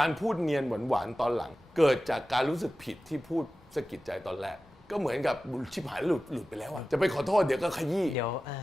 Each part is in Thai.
การพูดเนียนหวานๆตอนหลัง เกิดจากการรู้สึกผิดที่พูดสะกิดใจตอนแรก ก็เหมือนกับชิบหายหลุดหลุดไปแล้วอะจะไปขอโทษเดี๋ยวก็ขยี้เดี๋ยวอ่า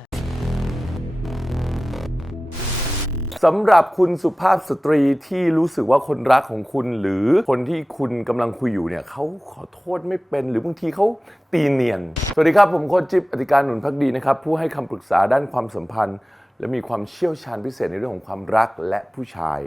สำหรับคุณสุภาพสตรีที่รู้สึกว่าคนรักของคุณ หรือคนที่คุณกำลังคุยอยู่เนี่ยเขาขอโทษไม่เป็นหรือบางทีเขาตีเนียน สวัสดีครับ ผมโค้ชจิ๊บอธิการหนุนพักดีนะครับ ผู้ให้คำปรึกษาด้านความสัมพันธ์ และมีความเชี่ยวชาญพิเศษในเรื่องของความรักและผู้ชาย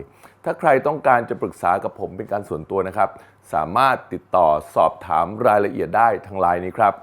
ถ้าใครต้องการจะปรึกษากับผมเป็นการส่วนตัวนะครับ สามารถติดต่อสอบถามรายละเอียดได้ทางไลน์นี้ครับ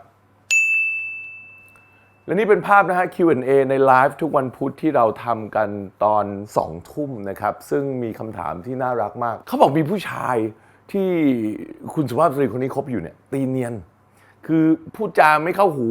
และนี่เป็นภาพนะฮะ Q&A ในไลฟ์ทุกวันพุธที่เราทำกันตอน 2 ทุ่มนะครับ ซึ่งมีคำถามที่น่ารักมาก เขาบอกมีผู้ชายที่คุณสุภาพสตรีคนนี้คบอยู่เนี่ยตีเนียน คือพูดจาไม่เข้าหู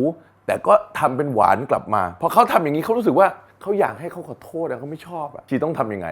แต่ก็ทำเป็นหวานกลับมาพอเขาทำอย่างนี้เขารู้สึกว่า เขาอยากให้เขาขอโทษอะเขาไม่ชอบอะชีต้องทำยังไง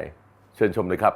เชิญชมเลยครับ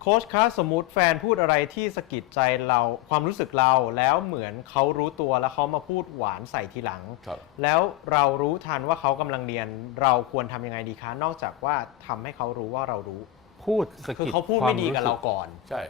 โค้ชคะสมมุติแฟนพูดอะไรที่สะกิดใจเราความรู้สึกเราแล้วเหมือนเขารู้ตัวแล้วเขามาพูดหวานใส่ทีหลัง ครับ แล้วเรารู้ทันว่าเขากำลังเรียน เราควรทำยังไงดีคะ นอกจากว่าทำให้เขารู้ว่าเรารู้ พูดสะคือกิดเขาพูดควไม่ดีสึกับเราก่อน ใช่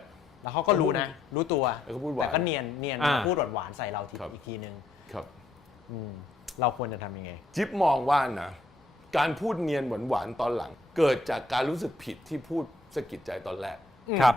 แล้วเขาก็รู้นะ รู้ตัวแล้วก็พูดหวานแต่ก็เนียนเนียนอ่า พูดหวานๆใส่เราทีครับ อีกทีนึงครับ อืมเราควรจะทำยังไง จิ๊บมองว่านะ การพูดเนียนหวานๆตอนหลัง เกิดจากการรู้สึกผิดที่พูดสะกิดใจตอนแรก ครับ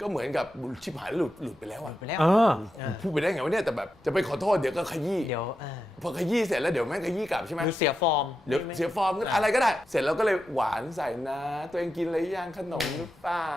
ก็เหมือนกับชิบหายหลุดหลุดไปแล้วอะไปแล้วเอออ่าพูดไปได้ไงวะเนี่ยแต่แบบจะไปขอโทษเดี๋ยวก็ขยี้เดี๋ยวอ่าพอขยี้เสร็จแล้วเดี๋ยวแม่งขยี้กลับใช่ไหม หรือเสียฟอร์มเดี๋ยวไม่เสียฟอร์มก็อะไรก็ได้ เสร็จแล้วก็เลยหวานใส่นะ ตัวเองกินอะไรยังขนมหรือเปล่า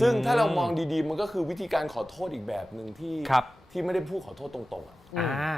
ซึ่งถ้าเรามองดีๆ มันก็คือวิธีการขอโทษอีกแบบหนึ่งที่ครับ ที่ไม่ได้พูดขอโทษตรงๆอะ อ่า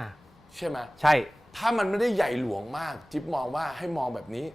ใช่ไหมใช่ ถ้ามันไม่ได้ใหญ่หลวงมาก จิ๊บมองว่าให้มองแบบนี้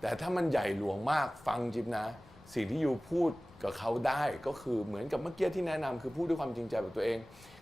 แต่ถ้ามันใหญ่หลวงมากฟังจิ๊บนะ สิ่งที่ยูพูดกับเขาได้ก็คือเหมือนกับเมื่อกี้ที่แนะนำคือพูดด้วยความจริงใจกับตัวเอง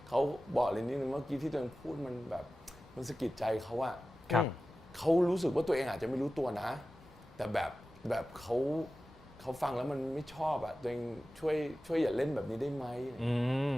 เขาบอกเลยนิดนึงเมื่อกี้ที่ตัวเองพูดมันแบบมันสะกิดใจเขาอะครับ เขารู้สึกว่าตัวเองอาจจะไม่รู้ตัวนะ แต่แบบแบบเขาเขาฟังแล้วมันไม่ชอบอะตัวเองช่วยช่วยอย่าเล่นแบบนี้ได้ไหม อืม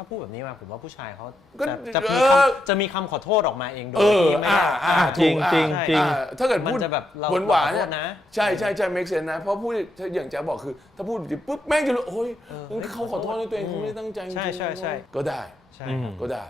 ถ้าพูดแบบนี้มาผมว่าผู้ชายเขาก็จะจะมีเออ คำจะมีคำขอโทษออกมาเองโดยเออที่ไม่อ่าอ่าอ่าถูกจริงอ่าจริง อ่าถ้าเกิดมันพูดจะแบบเราหวานหวานขอโทษๆนะ ใช่ใช่ใช่เมกเซนนะ เพราะพูดถ้าอย่างจะบอกคือ ถ้าพูดดิปุ๊บแม่งจะรู้โอ้ยเอองั้นเขาขอโทษในตัวเองเขาไม่ได้ตั้งใจจริงๆใช่ใช่ใช่ ก็ได้ ใช่ อืม ก็ได้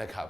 นะครับ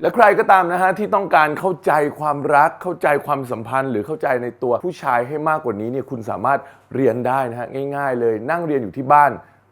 และใครก็ตามนะฮะที่ต้องการเข้าใจความรักเข้าใจความสัมพันธ์ หรือเข้าใจในตัวผู้ชายให้มากกว่านี้เนี่ยคุณสามารถเรียนได้นะฮะง่าย ๆ เลยนั่งเรียนอยู่ที่บ้าน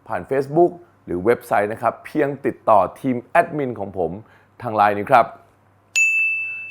ผ่าน Facebook หรือเว็บไซต์นะครับ เพียงติดต่อทีมแอดมินของผมทางไลน์นี้ครับ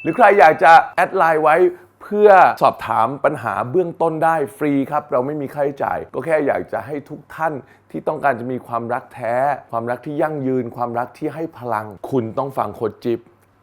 หรือใครอยากจะแอดไลน์ไว้เพื่อสอบถามปัญหาเบื้องต้นได้ฟรีครับ เราไม่มีค่าใช้จ่าย ก็แค่อยากจะให้ทุกท่านที่ต้องการจะมีความรักแท้ ความรักที่ยั่งยืน ความรักที่ให้พลัง คุณต้องฟังโคชจิบ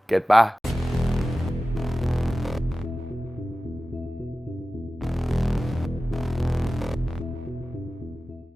เก็ตปะ